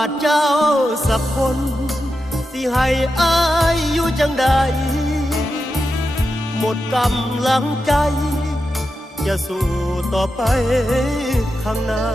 าดเจ้าสักคน สิให้อายอยู่จังใด หมดกำลังใจ จะสู้ต่อไปข้างหน้า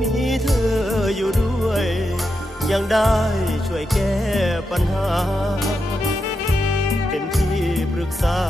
มีเธออยู่ด้วย ยังได้ช่วยแก้ปัญหา เป็นที่ปรึกษา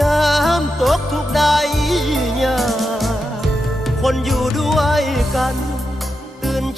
ยามตกทุกใดยาคนอยู่ด้วยกัน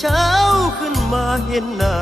เช้าขึ้นมาเห็นหน้า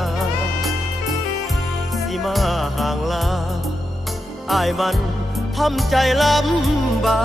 สิมาห่างลาอายมันทำใจลำบา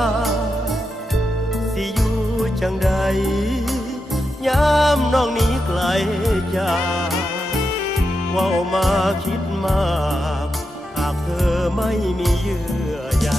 กสิอยู่จังใดยามน้องนี้ไกลจากเว่ามาคิดมากหากเธอไม่มีเยื่อใย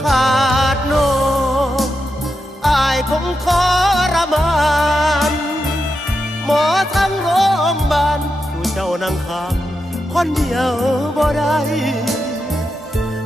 ขาดน้องอายคงขอ ระมานหมอทั้งโรงพยาบาลผู้เจ้านั่งขางคนเดียวบ่ได้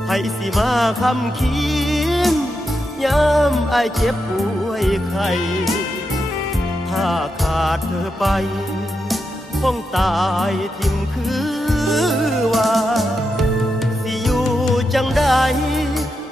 ให้สิมาคำคียงยามอเจ็บป่วยไข้ถ้าขาดเธอไปคงตายทิมคือว่า สิอยู่จังใด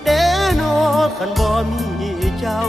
เดโนคันบ่มีเจ้า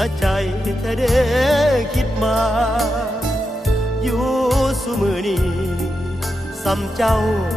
อใจแค่เด้คิดมา อยู่สุมือนี้ซ้ำเจ้า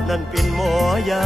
นั่นเป็นหมอยา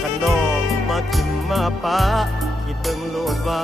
ขันน้องมาทิมมาปาคิดเบิ่งโลดว่า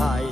อายสิอ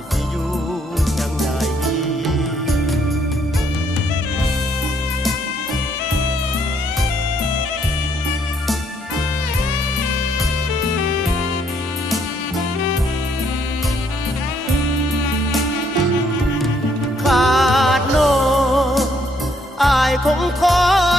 อายคงท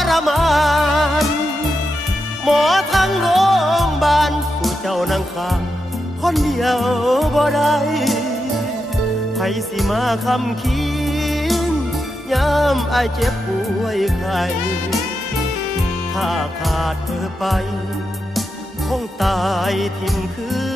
รมาน หมอทั้งโรงบาลผู้เจ้านั่งข้างคนเดียวบ่ได้ไผสิมาคำคียงยามอายเจ็บป่วยไข้ถ้าขาดเธอไป คงตายทิ่มคือ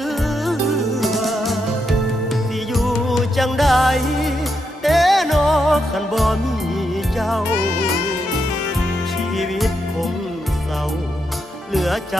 ว่อยู่จังใดเดนอคันบ่มีเจ้า ชีวิตคงเศร้า เหลือใจ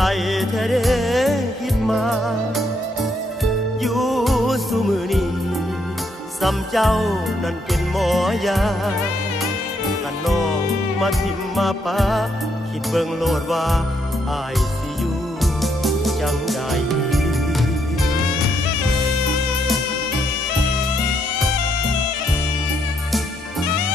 แท้เด้คิดมา อยู่สุมือนี้สำเจ้านั่นเป็นหมอยากันน้องมาทิมมาปาคิดเบิ่งโลดว่าอายสิอยู่จังใด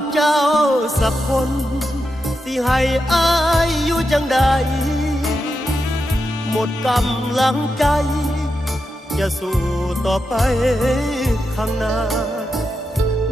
ดเจ้าสักคน สิให้อายอยู่จังใด หมดกำลังใจ จะสู้ต่อไปข้างหน้า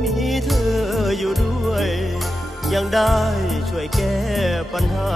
มีเธออยู่ด้วย ยังได้ช่วยแก้ปัญหา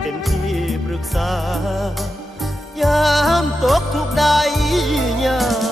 เป็นที่ปรึกษายามตกทุกใดยาก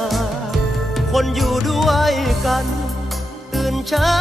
เช้า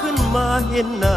ขึ้นมาเห็นหน้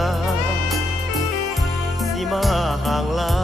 ที่มาห่างลา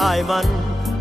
อายมัน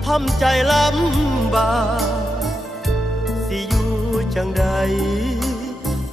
ทำใจลำบากสิอยู่จังใด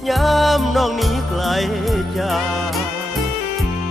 ยามน้องนี้ไกลจาก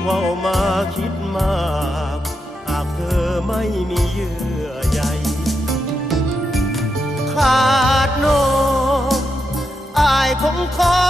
ว้ามาคิดมากหากเธอไม่มีเยื่อใยขาดน้องอายคงคอ